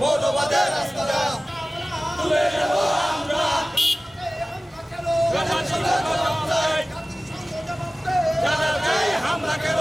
মৌলবাদের রাস্তাটা। তুলে নেব আমরা। জাতিসংঘ জবাব দেয়। গাজায় হামলা কেন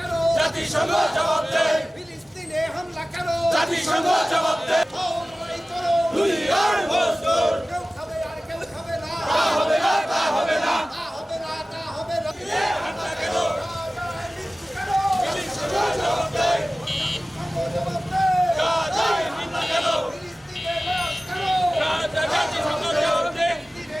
জাতিসংঘ জবাব দেয় ফিলিস্তিনে হামলা কেন জাতিসংঘ জবাব দেয় লড়াই করো দুনিয়ার মজদুর কেউ খাবে আর কেউ খাবে না তা হবে না তা হবে না তা হবে না তা হবে না হামলা কেন গাজায় মৃত্যু কেন জাতিসংঘ জবাব দেয় জাতিসংঘ জবাব দেয়। গাজায় হামলা কেন ফিলিস্তিনে লাশ কেন গাজা- জাতিসংঘ জবাব দেয় ফিলিস্তিনে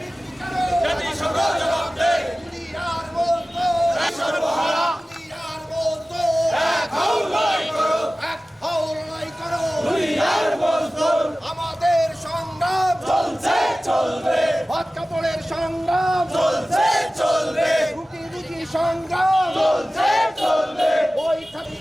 মৃত্যু কেন জাতিসংঘ জবাব দেয় দুনিয়ার মজদুর সর্বহারা দুনিয়ার মজদুর এক হও লড়াই করো এক হও লড়াই করো দুনিয়ার মজদুর আমাদের সংগ্রাম চলছে চলবে। ভাত কাপড়ের সংগ্রাম। চলছে চলবে। রুটি রুটি সংগ্রাম। চলছে চলবে। ওই খালি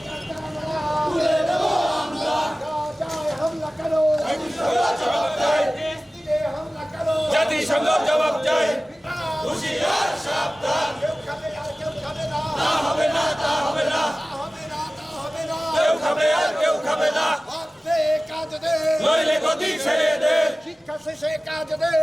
তুলে নেব আমরা। হামলা হামলা কেন? জাতিসংঘ জবাব দেয় হুশিয়ার সাবধান। কেউ খাবে আর কেউ খাবে না। হবে না তা হবে না। হবে না তা হবে না। কেউ খাবে আর কেউ খাবে না। ভাবতে কাজ দে নইলে গতি ছেড়ে দে। শিক্ষা শেষে কাজ দে।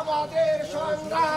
আমাদের সংগ্রাম